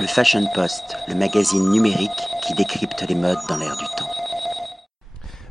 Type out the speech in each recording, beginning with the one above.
Le Fashion Post, le magazine numérique qui décrypte les modes dans l'air du temps.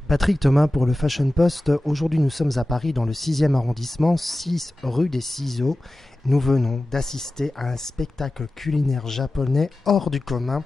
Patrick Thomas pour le Fashion Post. Aujourd'hui, nous sommes à Paris dans le 6e arrondissement, 6 rue des Ciseaux. Nous venons d'assister à un spectacle culinaire japonais hors du commun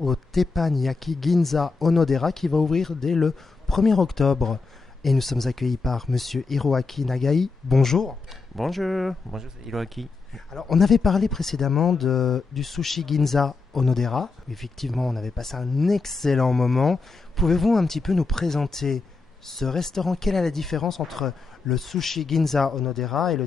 au Teppanyaki Ginza Onodera qui va ouvrir dès le 1er octobre. Et nous sommes accueillis par monsieur Hiroaki Nagai. Bonjour. Bonjour, bonjour, c'est Hiroaki. Alors, on avait parlé précédemment de, du sushi Ginza Onodera. Effectivement, on avait passé un excellent moment. Pouvez-vous un petit peu nous présenter ce restaurant? Quelle est la différence entre le sushi Ginza Onodera et le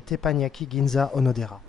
teppanyaki Ginza Onodera?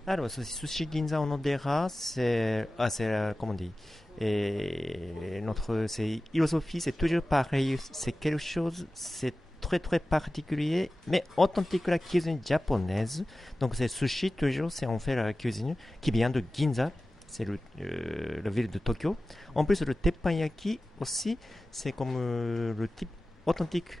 Alors, ce sushi Ginza Onodera, c'est, ah, c'est, euh, comment on dit, et notre philosophie, c'est toujours pareil. C'est quelque chose, c'est très très particulier, mais authentique la cuisine japonaise. Donc c'est sushi toujours, c'est en fait la cuisine qui vient de Ginza, c'est le, euh, la ville de Tokyo. En plus le teppanyaki aussi, c'est comme euh, le type authentique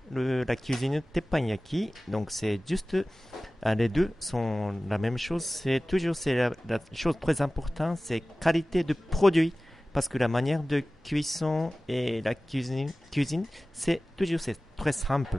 la cuisine teppanyaki. Donc c'est juste euh, les deux sont la même chose. C'est toujours c'est la, la chose très importante, c'est qualité de produit parce que la manière de cuisson et la cuisine, cuisine c'est toujours c'est très simple.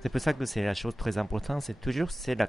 C'est pour ça que c'est la chose très importante, c'est toujours c'est la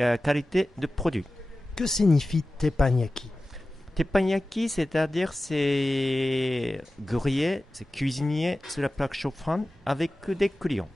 euh, qualité de produit. Que signifie teppanyaki? Teppanyaki, c'est-à-dire c'est grillé, c'est cuisinier sur la plaque chauffante avec des clients.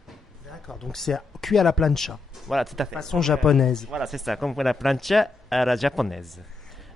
D'accord, donc c'est cuit à la plancha. Voilà, tout à fait. Façon japonaise. Voilà, c'est ça, comme la plancha à la japonaise.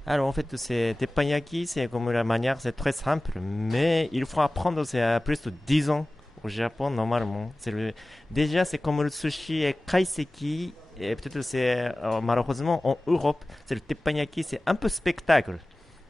Alors en fait, c'est teppanyaki, c'est comme la manière, c'est très simple, mais il faut apprendre, c'est à plus de 10 ans au Japon normalement. C'est déjà, c'est comme le sushi et kaiseki, et peut-être c'est euh, malheureusement en Europe, c'est le teppanyaki, c'est un peu spectacle.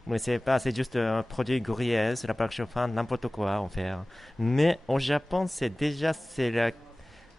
Mais c'est pas, c'est juste un produit grillé, c'est la plaque chauffante, n'importe quoi en fait. Mais au Japon, c'est déjà, c'est la,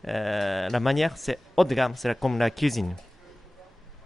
euh, la manière, c'est haut de gamme, c'est comme la cuisine.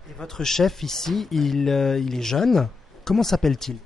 Et votre chef ici, il, euh, il est jeune. Comment s'appelle-t-il?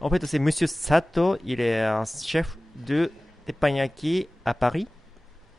En fait, c'est Monsieur Sato. Il est un chef de teppanyaki à Paris.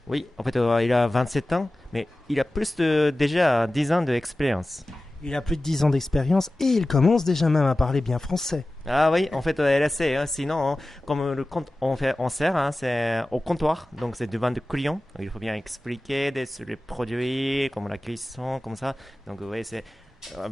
Oui, en fait, euh, il a 27 ans, mais il a plus de déjà 10 ans d'expérience. Il a plus de 10 ans d'expérience et il commence déjà même à parler bien français. Ah oui, en fait, euh, elle essaie. Hein. Sinon, hein, comme le compte, on, fait, on sert, hein, c'est au comptoir, donc c'est devant de clients. Donc, il faut bien expliquer des, sur les produits, comme la cuisson, comme ça. Donc oui, c'est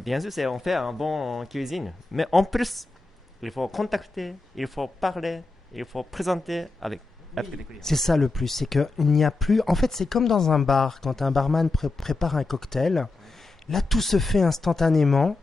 bien sûr, c'est on fait un bon cuisine, mais en plus, il faut contacter, il faut parler, il faut présenter avec. C'est ça le plus, c'est qu'il n'y a plus. En fait, c'est comme dans un bar, quand un barman pré- prépare un cocktail. Là, tout se fait instantanément.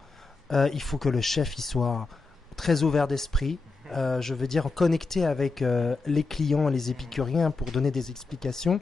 Euh, il faut que le chef il soit très ouvert d'esprit. euh, je veux dire, connecté avec euh, les clients, les épicuriens pour donner des explications.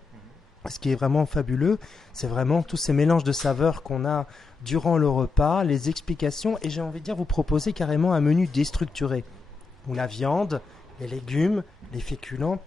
Ce qui est vraiment fabuleux, c'est vraiment tous ces mélanges de saveurs qu'on a durant le repas, les explications, et j'ai envie de dire, vous proposez carrément un menu déstructuré, où la viande, les légumes, les féculents,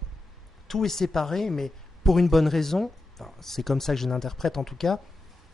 tout est séparé, mais pour une bonne raison, c'est comme ça que je l'interprète en tout cas,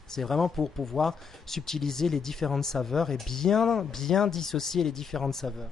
c'est vraiment pour pouvoir subtiliser les différentes saveurs et bien, bien dissocier les différentes saveurs.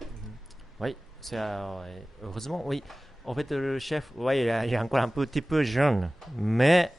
Oui, c'est euh, heureusement, oui. En fait, le chef, ouais, il, est- encore un petit peu jeune, mais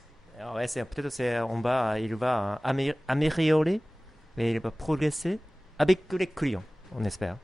ouais, c'est peut-être c'est en bas, il va euh, amé- améliorer et il va progresser avec les clients, on espère.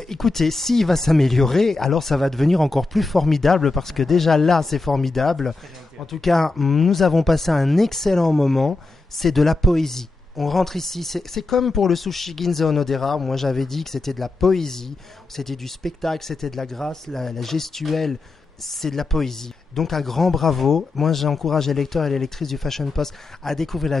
Écoutez, s'il va s'améliorer, alors ça va devenir encore plus formidable parce que déjà là, c'est formidable. En tout cas, nous avons passé un excellent moment. C'est de la poésie. On rentre ici, c'est comme pour le sushi Ginza Onodera. Moi, j'avais dit que c'était de la poésie, c'était du spectacle, c'était de la grâce, la, la gestuelle. C'est de la poésie. Donc un grand bravo. Moi, j'encourage les lecteurs et les lectrices du Fashion Post à découvrir la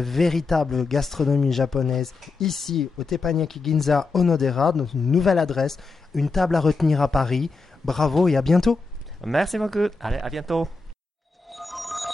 véritable gastronomie japonaise ici au Teppanyaki Ginza Onodera, dans une nouvelle adresse, une table à retenir à Paris. Bravo et à bientôt. Merci beaucoup, allez, à bientôt.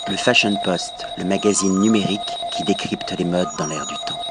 Le Fashion Post, le magazine numérique qui décrypte les modes dans l'air du temps.